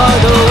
by the find